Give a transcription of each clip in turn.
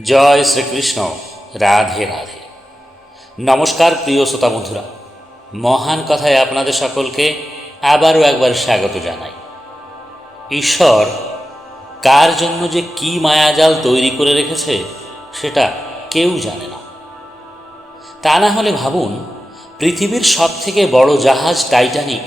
জয় শ্রীকৃষ্ণ, রাধে রাধে। নমস্কার প্রিয় শ্রোতা বন্ধুরা মহান কথায় আপনাদের সকলকে আবারও একবার স্বাগত জানাই। ঈশ্বর কার জন্য যে কি মায়াজাল তৈরি করে রেখেছে, সেটা কেউ জানে না। তা না হলে ভাবুন, পৃথিবীর সবথেকে বড় জাহাজ টাইটানিক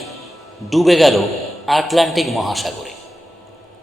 ডুবে গেল আটলান্টিক মহাসাগরে।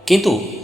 কিন্তু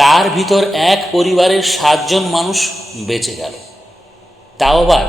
তার ভিতর এক পরিবারের সাতজন মানুষ বেঁচে গেল। তাও আবার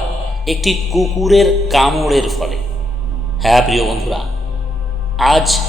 একটি কুকুরের কামড়ের ফলে। হ্যাঁ প্রিয় বন্ধুরা, আজ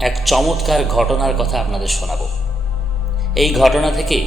এক চমৎকার ঘটনার কথা আপনাদের শোনাব। এই ঘটনা থেকে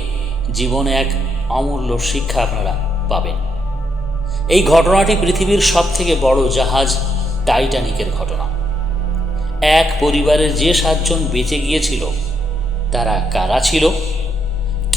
জীবনে এক অমূল্য শিক্ষা আপনারা পাবেন। এই ঘটনাটি পৃথিবীর সবথেকে বড় জাহাজ টাইটানিকের ঘটনা। এক পরিবারের যে সাতজন বেঁচে গিয়েছিল, তারা কারা ছিল?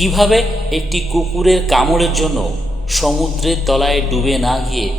কীভাবে একটি কুকুরের কামড়ের জন্য সমুদ্রের তলায় ডুবে না গিয়ে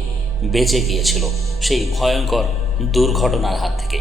বেঁচে গিয়েছিল সেই ভয়ঙ্কর দুর্ঘটনার হাত থেকে?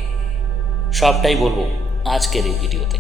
সবটাই বলব আজকের এই ভিডিওতে।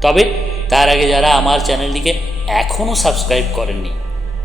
তবে তার আগে যারা আমার চ্যানেলটিকে এখনও সাবস্ক্রাইব করেননি,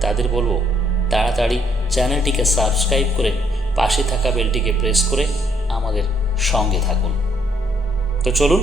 তাদের বলব তাড়াতাড়ি চ্যানেলটিকে সাবস্ক্রাইব করে পাশে থাকা বেলটিকে প্রেস করে আমাদের সঙ্গে থাকুন। তো চলুন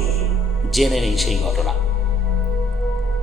জেনে নেই সেই ঘটনা।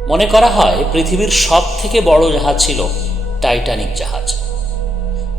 মনে করা হয় পৃথিবীর সব থেকে বড় জাহাজ ছিল টাইটানিক জাহাজ।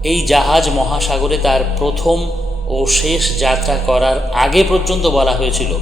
এই জাহাজ মহাসাগরে তার প্রথম ও শেষ যাত্রা করার আগে পর্যন্ত বলা হয়েছিল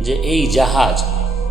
যে এই জাহাজ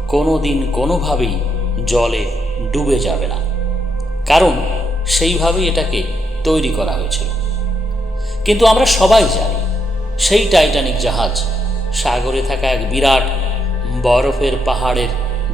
কোনো দিন কোনোভাবেই জলে ডুবে যাবে না। কারণ সেইভাবেই এটাকে তৈরি করা হয়েছিল। কিন্তু আমরা সবাই জানি সেই টাইটানিক জাহাজ সাগরে থাকা এক বিরাট বরফের পাহাড়ের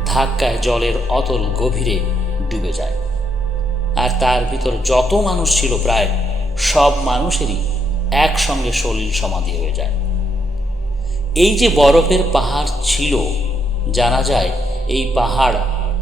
ধাক্কায় জলের অতল গভীরে ডুবে যায়। আর তার ভিতর যত মানুষ ছিল প্রায় সব মানুষেরই একসঙ্গে সলিল সমাধি হয়ে যায়। এই যে বরফের পাহাড় ছিল, জানা যায় এই পাহাড়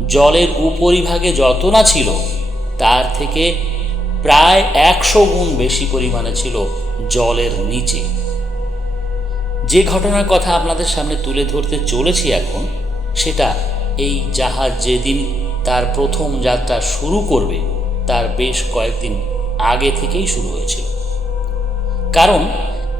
জলের উপরিভাগে যত না ছিল, তার থেকে প্রায় একশো গুণ বেশি পরিমাণে ছিল জলের নিচে। যে ঘটনার কথা আপনাদের সামনে তুলে ধরতে চলেছি এখন, সেটা এই জাহাজ যেদিন তার প্রথম যাত্রা শুরু করবে, তার বেশ কয়েকদিন আগে থেকেই শুরু হয়েছিল। কারণ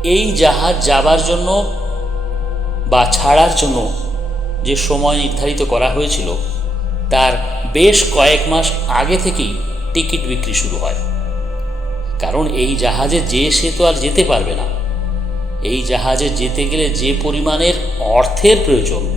এই জাহাজ যাবার জন্য বা ছাড়ার জন্য যে সময় নির্ধারিত করা হয়েছিল, তার বেশ কয়েক মাস আগে থেকেই টিকিট বিক্রি শুরু হয়। কারণ এই জাহাজে যে সে তো আর যেতে পারবে না। এই জাহাজে যেতে গেলে যে পরিমাণের অর্থের প্রয়োজন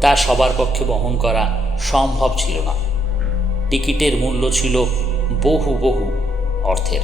তা সবার পক্ষে বহন করা সম্ভব ছিল না। টিকিটের মূল্য ছিল বহু বহু অর্থের।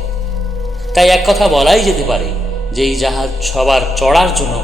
তাই এক কথা বলাই যেতে পারে যে এই জাহাজ সবার চড়ার জন্য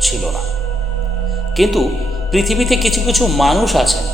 ছিল না। কিন্তু পৃথিবীতে কিছু কিছু মানুষ আছেন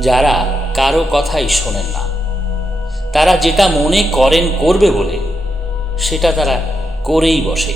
যারা কারও কথাই শোনেন না। তারা যেটা মনে করেন করবে বলে সেটা তারা করেই বসে।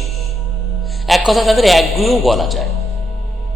এক কথা তাদের একগুয়েও বলা যায়।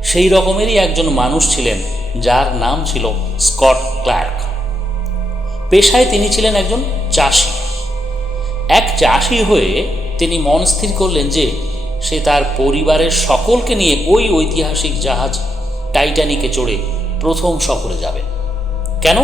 সেই রকমেরই একজন মানুষ ছিলেন, যার নাম ছিল স্কট ক্লার্ক। পেশায় তিনি ছিলেন একজন চাষি। এক চাষি হয়ে তিনি মন স্থির করলেন যে, সে তার পরিবারের সকলকে নিয়ে ওই ঐতিহাসিক জাহাজ টাইটানিকে চড়ে প্রথম সফরে যাবেন কেন?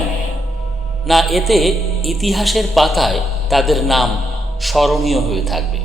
না, এতে ইতিহাসের পাতায় তাদের নাম স্মরণীয় হয়ে থাকবে।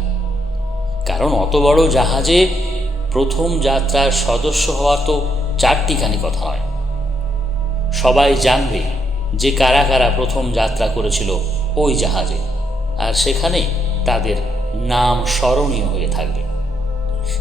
কারণ অত বড় জাহাজে প্রথম যাত্রার সদস্য হওয়া তো চারটিখানি কথা নয়। সবাই জানবে যে কারা কারা প্রথম যাত্রা করেছিল ওই জাহাজে, আর সেখানে তাদের নাম স্মরণীয় হয়ে থাকবে।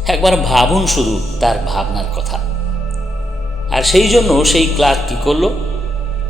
একবার ভাবুন শুধু তার ভাবনার কথা। আর সেই জন্য সেই ক্লার্ক কী করল?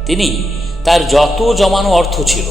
তিনি তার যত জমানো অর্থ ছিল,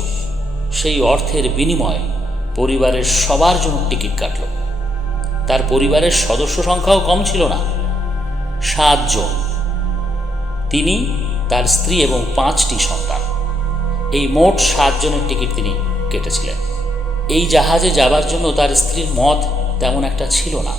সেই অর্থের বিনিময়ে পরিবারের সবার জন্য টিকিট কাটল। তার পরিবারের সদস্য সংখ্যাও কম ছিল না। সাতজন তিনি তার স্ত্রী এবং পাঁচটি সন্তান। এই মোট সাতজনের টিকিট তিনি কেটেছিলেন। এই জাহাজে যাবার জন্য তার স্ত্রীর মত তেমন একটা ছিল না।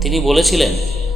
তিনি বলেছিলেন,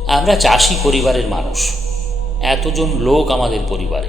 আমরা চাষি পরিবারের মানুষ। এতজন লোক আমাদের পরিবারে।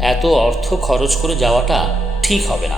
এত অর্থ খরচ করে যাওয়াটা ঠিক হবে না।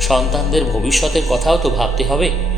সন্তানদের ভবিষ্যতের কথাও তো ভাবতে হবে।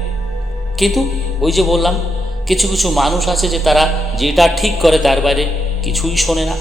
কিন্তু ওই যে বললাম, কিছু কিছু মানুষ আছে যে তারা যেটা ঠিক করে তার বাইরে কিছুই শোনে না।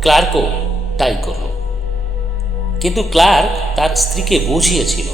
ক্লার্কও তাই করল। কিন্তু ক্লার্ক তার স্ত্রীকে বুঝিয়েছিল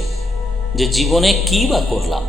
যে জীবনে কী বা করলাম।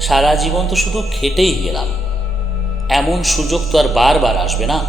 সারা জীবন তো শুধু খেটেই গেলাম। এমন সুযোগ তো আর বারবার আসবে না।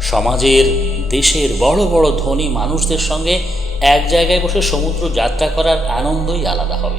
সমাজের, দেশের বড় বড় ধনী মানুষদের সঙ্গে এক জায়গায় বসে সমুদ্র যাত্রা করার আনন্দই আলাদা হবে।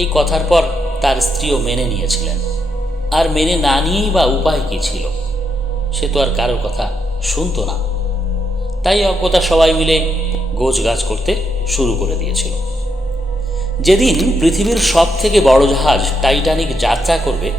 এই কথার পর তার স্ত্রীও মেনে নিয়েছিলেন। আর মেনে না নিয়েই বা উপায় কী ছিল, সে তো আর কারোর কথা শুনতো না। তাই অজ্ঞতা সবাই মিলে গোছগাছ করতে শুরু করে দিয়েছিল। যেদিন পৃথিবীর সব থেকে বড় জাহাজ টাইটানিক যাত্রা করবে,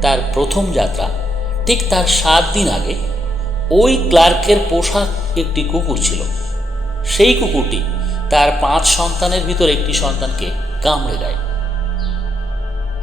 তার প্রথম যাত্রা ঠিক তার সাত দিন আগে ওই ক্লার্কের পোশাক একটি কুকুর ছিল। সেই কুকুরটি তার পাঁচ সন্তানের ভিতর একটি সন্তানকে কামড়ে দেয়।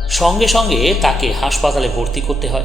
সঙ্গে সঙ্গে তাকে হাসপাতালে ভর্তি করতে হয়।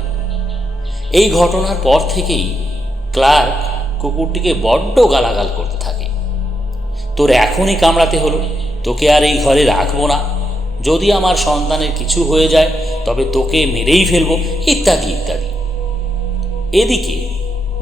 এই ঘটনার পর থেকেই ক্লার্ক কুকুরটিকে বড্ড গালাগাল করতে থাকে। তোর এখনই কামড়াতে হলো, তোকে আর এই ঘরে রাখব না। যদি আমার সন্তানের কিছু হয়ে যায়, তবে তোকে মেরেই ফেলব, ইত্যাদি ইত্যাদি। এদিকে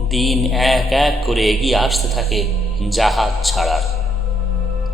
দিন এক এক করে এগিয়ে আসতে থাকে জাহাজ ছাড়ার।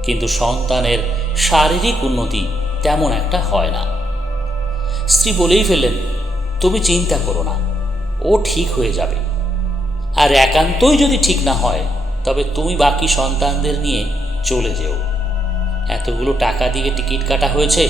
কিন্তু সন্তানের শারীরিক উন্নতি তেমন একটা হয় না। স্ত্রী বলেই ফেললেন, তুমি চিন্তা করো না, ও ঠিক হয়ে যাবে। আর একান্তই যদি ঠিক না হয়, তবে তুমি বাকি সন্তানদের নিয়ে চলে যেও। এতগুলো টাকা দিয়ে টিকিট কাটা হয়েছে,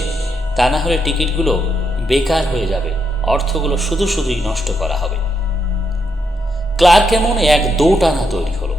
তা না হলে টিকিটগুলো বেকার হয়ে যাবে, অর্থগুলো শুধু শুধুই নষ্ট করা হবে। ক্লার্কের মনে এক দোটানা তৈরি হলো।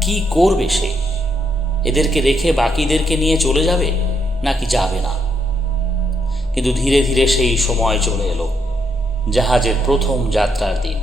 কি করবে সে? এদেরকে রেখে বাকিদেরকে নিয়ে চলে যাবে, নাকি যাবে না? কিন্তু ধীরে ধীরে সেই সময় চলে এলো, জাহাজের প্রথম যাত্রার দিন।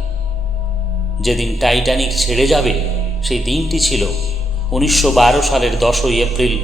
যেদিন টাইটানিক ছেড়ে যাবে, সেই দিনটি ছিল উনিশশো বারো সালের দশই এপ্রিল,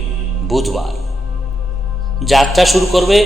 বুধবার। যাত্রা শুরু করবে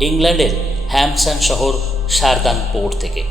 ইংল্যান্ডের হ্যামসান শহর সারদান পোর্ট থেকে।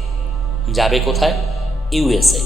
যাবে কোথায়? USA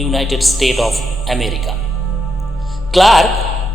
United State of America. Clerk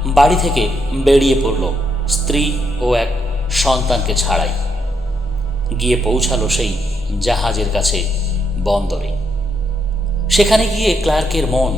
বাড়ি থেকে বেরিয়ে পড়ল, স্ত্রী ও এক সন্তানকে ছাড়াই। গিয়ে পৌঁছালো সেই জাহাজের কাছে বন্দরে। সেখানে গিয়ে ক্লার্কের মন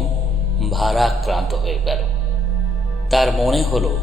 ভারাক্রান্ত হয়ে গেল। তার মনে হলো,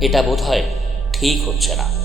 এটা বোধহয় ঠিক হচ্ছে না।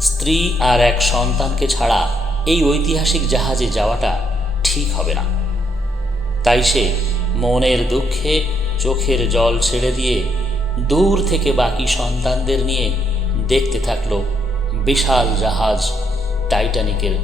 স্ত্রী আর এক সন্তানকে ছাড়া এই ঐতিহাসিক জাহাজে যাওয়াটা ঠিক হবে না। তাই সে মনের দুঃখে চোখের জল ছেড়ে দিয়ে দূর থেকে বাকি সন্তানদের নিয়ে দেখতে থাকল বিশাল জাহাজ টাইটানিকের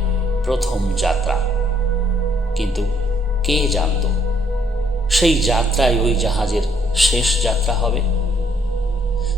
প্রথম যাত্রা। কিন্তু কে জানত? সেই যাত্রায় ওই জাহাজের শেষ যাত্রা হবে?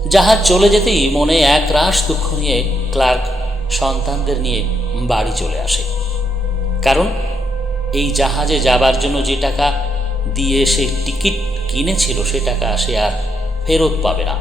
জাহাজ চলে যেতেই মনে এক রাশ দুঃখ নিয়ে ক্লার্ক সন্তানদের নিয়ে বাড়ি চলে আসে। কারণ এই জাহাজে যাবার জন্য যে টাকা দিয়ে সে টিকিট কিনেছিল, সে টাকা সে আর ফেরত পাবে না।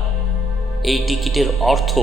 এই টিকিটের অর্থ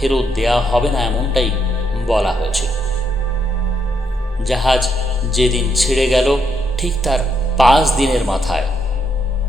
ফেরত দেওয়া হবে না এমনটাই বলা হয়েছিল জাহাজ যেদিন ছেড়ে গেল, ঠিক তার পাঁচ দিনের মাথায়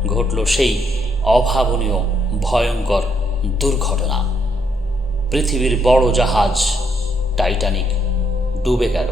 ঘটল সেই অভাবনীয়, ভয়ঙ্কর দুর্ঘটনা। পৃথিবীর বড় জাহাজ টাইটানিক ডুবে গেল।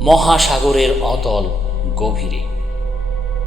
মহাসাগরের অতল গভীরে।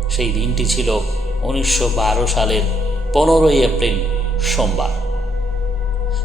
সেই দিনটি ছিল উনিশশো বারো সালের পনেরোই এপ্রিল সোমবার।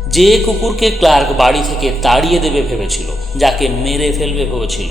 যে কুকুরকে ক্লার্ক বাড়ি থেকে তাড়িয়ে দেবে ভেবেছিল, যাকে মেরে ফেলবে ভেবেছিল,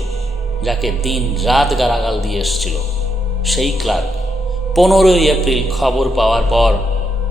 যাকে দিন রাত গালাগাল দিয়ে এসেছিল, সেই ক্লার্ক পনেরোই এপ্রিল খবর পাওয়ার পর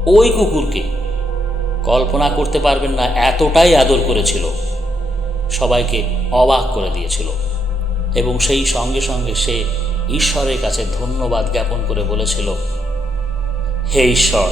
ওই কুকুরকে কল্পনা করতে পারবেন না, এতটাই আদর করেছিল, সবাইকে অবাক করে দিয়েছিল এবং সেই সঙ্গে সঙ্গে সে ঈশ্বরের কাছে ধন্যবাদ জ্ঞাপন করে বলেছিল, হে ঈশ্বর,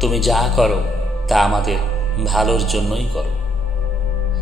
তুমি যা করো তা আমাদের ভালোর জন্যই করো।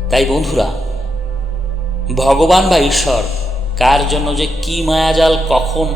তাই বন্ধুরা, ভগবান বা ঈশ্বর কার জন্য যে কি মায়াজাল, কখন,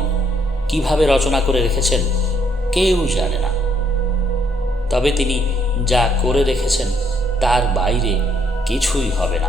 কীভাবে রচনা করে রেখেছেন, কেউ জানে না। তবে তিনি যা করে রেখেছেন, তার বাইরে কিছুই হবে না,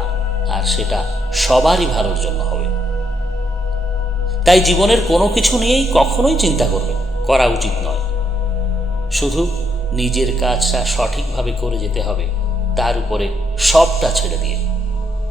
আর সেটা সবারই ভালোর জন্য হবে। তাই জীবনের কোনো কিছু নিয়েই কখনোই চিন্তা করবে করা উচিত নয়। শুধু নিজের কাজটা সঠিকভাবে করে যেতে হবে, তার উপরে সবটা ছেড়ে দিয়ে।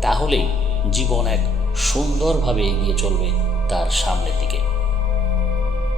তাহলেই জীবন এক সুন্দরভাবে এগিয়ে চলবে তার সামনের দিকে।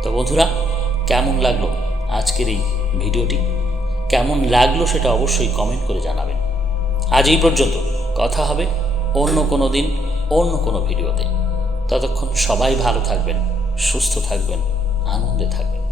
তো বন্ধুরা, কেমন লাগল আজকের এই ভিডিওটি? কেমন লাগল সেটা অবশ্যই কমেন্ট করে জানাবেন। আজ এই পর্যন্ত, কথা হবে অন্য কোনো দিন, অন্য কোনো ভিডিওতে। ততক্ষণ সবাই ভালো থাকবেন, সুস্থ থাকবেন, আনন্দে থাকবেন।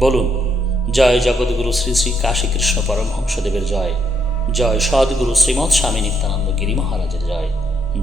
বলুন জয় জগৎগুরু শ্রী শ্রী কাশীকৃষ্ণ পরমহংসদেবের জয়। জয় সদ্গুরু শ্রীমৎ স্বামী নিত্যানন্দ গিরি মহারাজের জয়।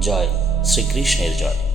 জয় শ্রীকৃষ্ণের জয়।